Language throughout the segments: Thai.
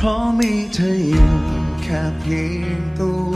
เพราะมีเธออยู่แค่เพียงตัว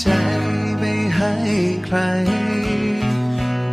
ใจไม่ให้ใคร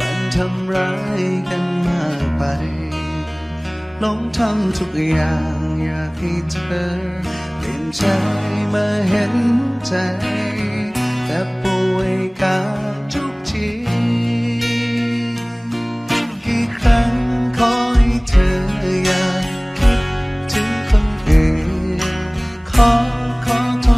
มันทำร้ายกันมากไปลงทำทุกอย่างอยากให้เธอเปลี่ยนใจมาเห็นใจ แต่ป่วยกับทุ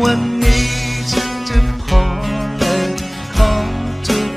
วันนี้ฉันจะพอเลยของทุก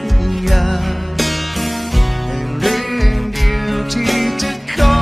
อย่างแต่เรื่องเดียวที่จะขอ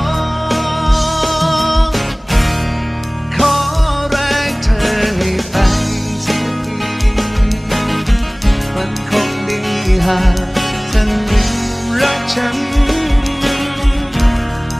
ขอแรงเธอให้ไปสักทีมันคงดีหากจะลืมรักฉัน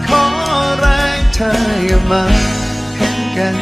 ขอแรงเธออย่ามาเห็นกัน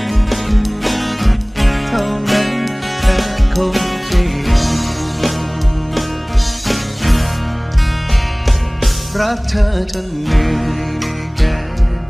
รักเธอจนเหนื่อยได้แก่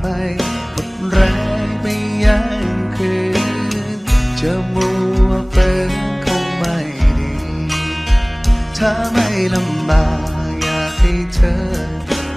ไปหมดแรงไปยังคืนจะมัวเป็นคงไม่ดี ถ้าไม่ลำบากอยากให้เธอ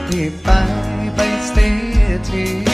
รีบไปไปเสียที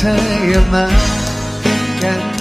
เธออย่ามากัน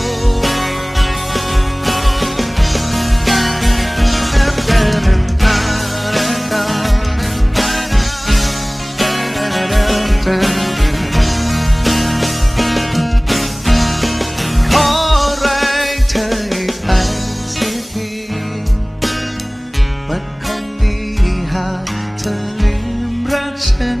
ฉัน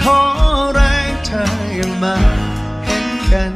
ขอแรงเธออย่ามาเห็นกัน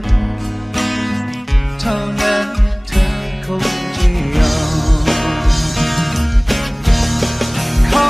เท่านั้นเธอคงจะยอม ขอ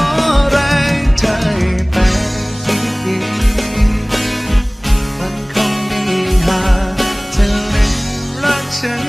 แรงเธอไปที่ดีมันคงมีหาเธอเลยรักฉัน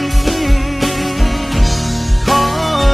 ขอ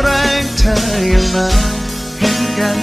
แรงเธออย่ามห็นกัน